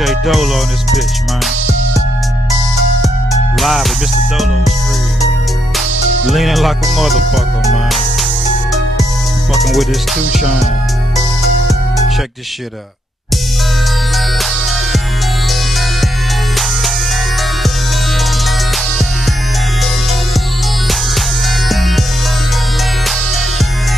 DJ Doh-Lo on this bitch, man. Live at Mr. Doh-Lo's crib. Leaning like a motherfucker, man. Fucking with this two chain. Check this shit out.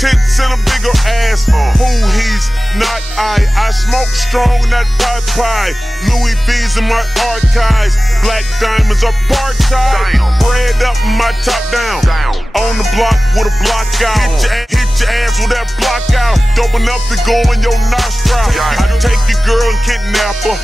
Tits and a bigger ass. Who he's not I. I smoke strong, that pot pie. Louis V's in my archives. Black diamonds are part time. Bread up, my top down. down. On the block with a block out. Hit your, hit your ass with that block out. Dope enough to go in your nostril. I take your girl and kidnap her.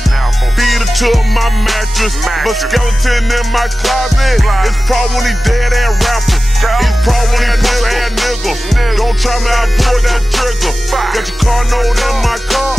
Feed her to my mattress. But skeleton in my closet. It's probably dead ass rapper. He's probably pussy ass nigga. Don't try me, I pull that trigger. Got your car note in my car.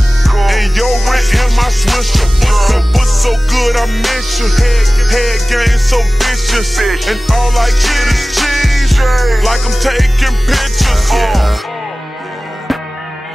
And your rent in my swisher. What's So, but so good, I miss you. Head, head game so vicious. And all I get is cheese. Like I'm taking pictures. Yeah.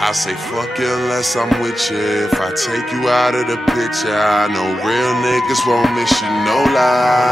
I say fuck you unless I'm with you. If I take you out of the picture, I know real niggas won't miss you. No lie,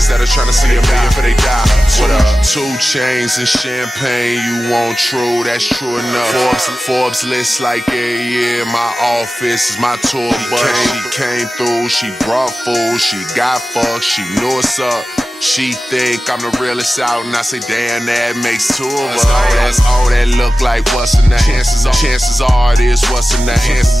niggas that are trying to see a million for they die. What up? Two chains and champagne. You want true? That's true enough. Forbes, Forbes list like yeah, yeah. My office is my tour bus. She came through. She brought food. She got fucked. She knew what's up. She think I'm the realest out, and I say, damn, that makes two of us. Oh, that's all that look like what's in the chances are, chances are it is what's in the hands.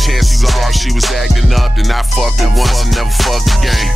Chances are she was acting up, then I fucked her once and never fucked again.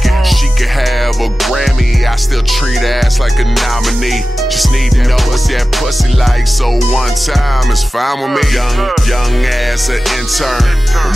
Treat ass like a nominee. Just need to know what that pussy like, so one time is fine with me. Young, young ass an intern,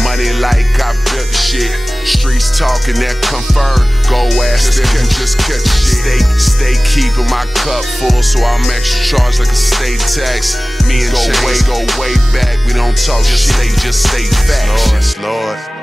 money like I built shit. Streets talking that confirm. Go ask them, just catch shit. Stay, stay keeping my cup full, so I'm extra charged like a state tax. Me and go way, go way back. We don't talk just shit, just stay facts. Lord, Lord.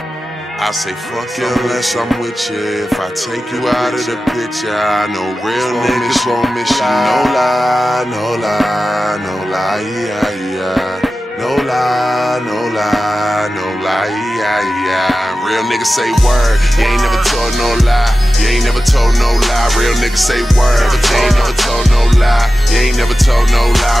I say fuck you unless I'm with you. If I take you out of the picture, I know real niggas won't miss you. No lie, no lie, no lie, yeah, yeah. No lie, no lie, no lie, yeah, yeah. Real niggas say word, you ain't never told no lie. You ain't never told no lie. Real niggas say word, you ain't never told no lie. You ain't never told no lie.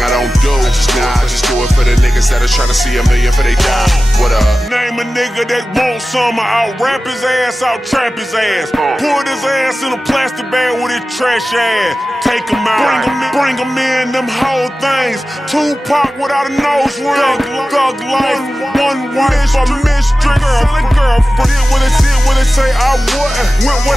Lie. That's the thing I don't do. just Nah, I just do it for the niggas that are trying to see a million for they die. What up? Name a nigga that wants some, out rap his ass, I'll trap his ass. Uh. Put his ass in a plastic bag with his trash ass. Take him out. Bring him in, bring him in, them whole things. Tupac without a nose ring. Thug life, one wife, a mistress, girl, girlfriend. Did what it said, what it say I wouldn't. Went what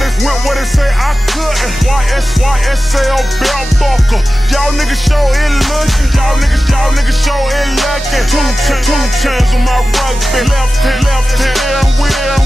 it, went what it say I couldn't. YS, YSL, belt buckle. Y'all niggas show it looking. Y'all niggas, y'all niggas show it looking. Two, ten, two chains on my rugby. Left hand, left hand, steering wheel,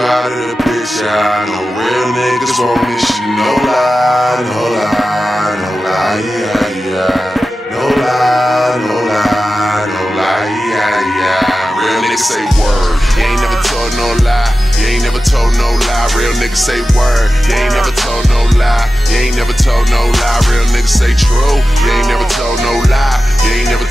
out of the picture, know real niggas won't miss. No lie, no lie, no lie, yeah, yeah. No lie, no lie, no lie, yeah, yeah. Real niggas say word. You ain't never told no lie. You ain't never told no lie. Real niggas say word. You ain't never told no lie. You ain't never told no lie. Real niggas say true. You ain't never told no lie. You ain't never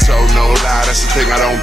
told no lie. That's the thing I don't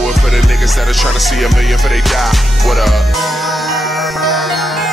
do it for the niggas that are trying to see a million for they die. What up?